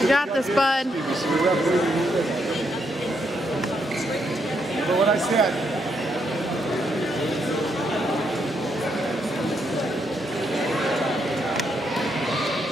You got this, bud. For what I said.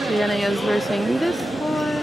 Sienna is versing this boy.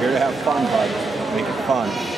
Here to have fun, bud. Make it fun.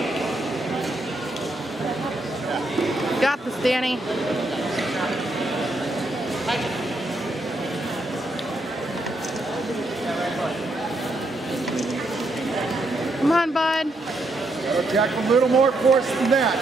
Got this, Danny. Come on, bud. Gotta attack a little more force than that.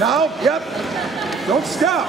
Now, yep. Don't stop.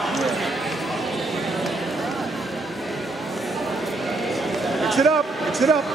Mix it up. Mix it up.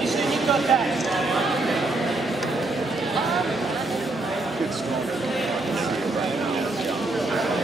Get stronger.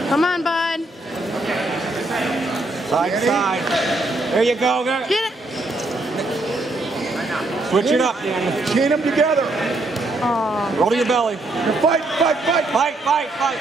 Come on, bud. Side to side. There you go. There. Get it. Switch it up, Danny. Chain them together. Oh, Roll to your belly. Now fight, fight, fight. Fight, fight, fight.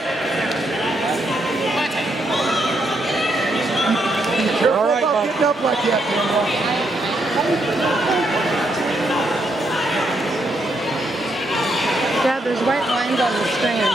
Careful All right, about bud. getting up like that, Daniel. Dad, there's white lines on the screen.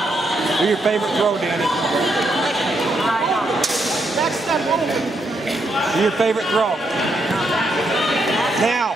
Do your favorite throw, Danny. Do your favorite throw. Now.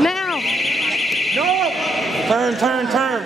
Now. No. Turn, turn, turn.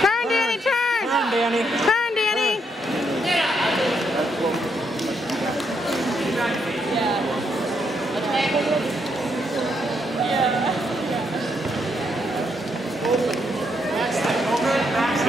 Turn, Danny, turn. Turn, Danny. Turn, Danny.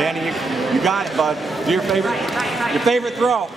Danny, you, you got it, bud. Do your favorite, your favorite throw.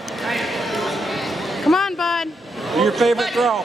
Come on, bud. Do your favorite throw.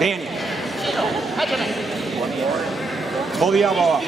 Danny. Pull the elbow up.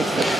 No,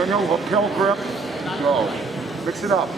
Daniel, lapel grip. Go. Mix it up.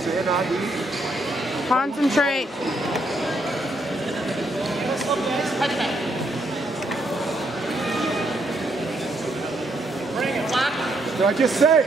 Stand on these. Concentrate. Did I just say?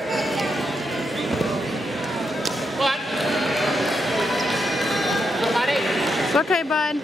It's okay, bud.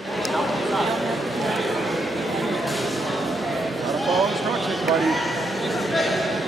Gotta follow instructions, buddy.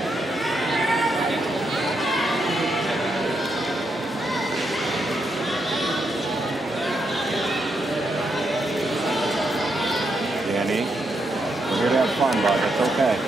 Danny, we're here to have fun, bud. That's okay.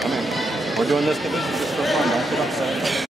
Come in. We're doing this division just for fun. Don't get upset.